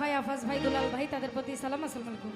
ভাই, আফাজ ভাই, দুলাল ভাই, তাদের প্রতি সালাম আসসালামু আলাইকুম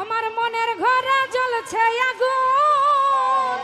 আমার মনের ঘরে জ্বলছে আগুন।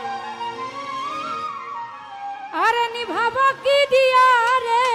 আরে নিভাব কি দিয়া রে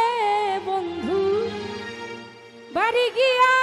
বন্ধু? বাড়ি গিয়া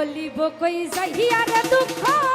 বলিব কই যাইয়া রে দুঃখ?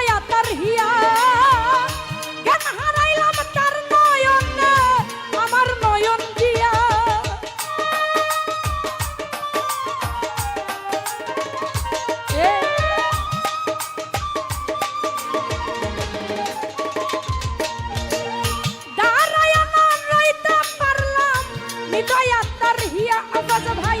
আজ ভাই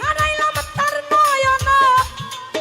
হারাইলাম তার নয়ন?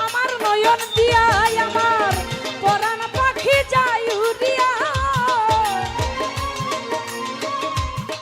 আমার নয়ন দিয়াই আমার পরাণ পাখি যাই উড়িয়া।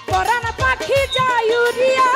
পরাণ পাখি যাই উড়িয়া,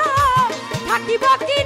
থাকিব কি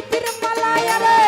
প্রীতির মালায়ারে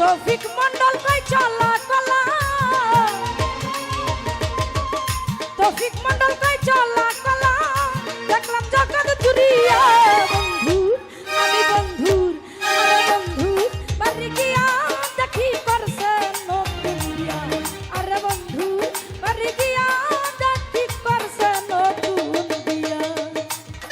তৌফিক মন্ডল কই চলা কলা।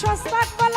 Koş aslan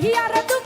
He y arre tu